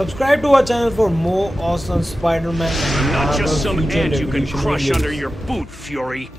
Subscribe to our channel for more awesome Spider-Man and Not just some ant you can crush videos. under your boot, Fury.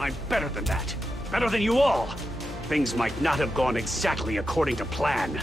I'm better than that. Better than you all. Things might not have gone exactly according to plan.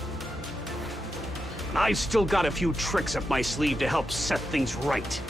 But I've still got a few tricks up my sleeve to help set things right.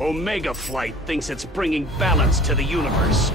Omega Flight thinks it's bringing balance to the universe.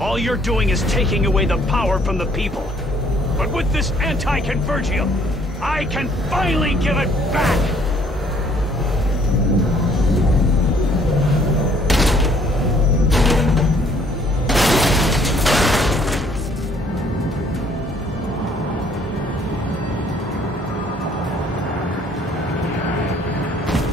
All you're doing is taking away the power from the people. But with this anti-convergium, I can finally give it back!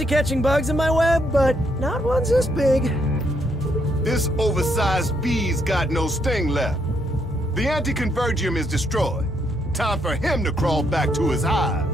To catching bugs in my web, but not ones this big. This oversized bee's got no sting left. The anti-convergium is destroyed. Time for him to crawl back to his hive.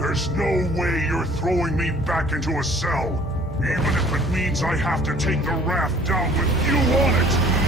There's no way you're throwing me back into a cell. Even if it means I have to take the raft down with you on it.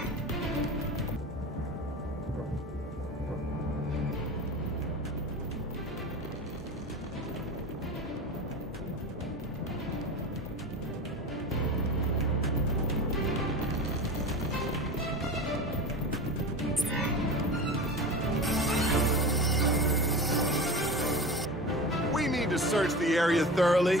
To search the area thoroughly.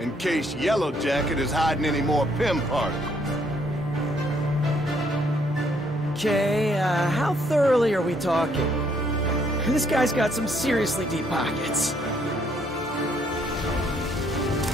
In case Yellow Jacket is hiding any more Pym particles. Okay, uh, how thoroughly are we talking? This guy's got some seriously deep pockets.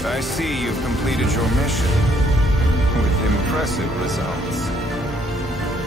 I see you've completed your mission. With impressive results.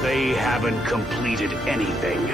They haven't completed anything.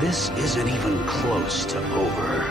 This isn't even close to over.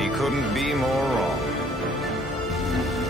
He couldn't be more wrong.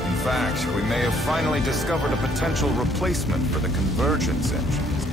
In fact, we may have finally discovered a potential replacement for the convergence engines.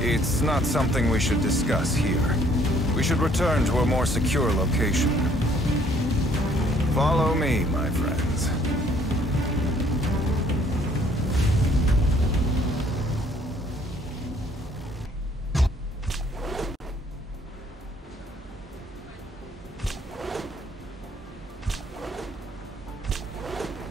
It's not something we should discuss here. We should return to a more secure location. Follow me, my friends.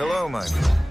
Hello, friend.